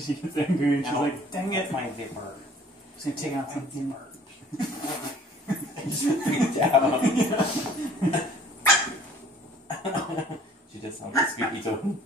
she gets angry and she's like, "Dang it!" That's my zipper. She's gonna take out My something. zipper. She just sounds like Squeaky Toad.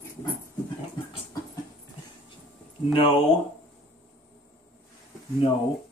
No. No.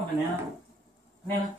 Oh, banana. Banana.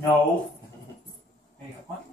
No. There you go. What?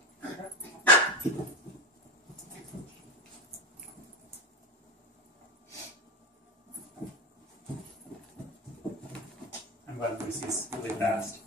I'm glad Lucy's really fast.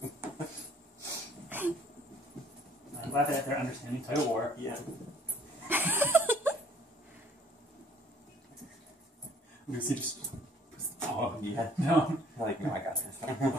I'm glad that they're understanding tug of war. Yeah. Lucy just puts the paw Yeah. down. Like, no, I got just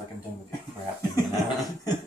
like I'm done with your crap. You know?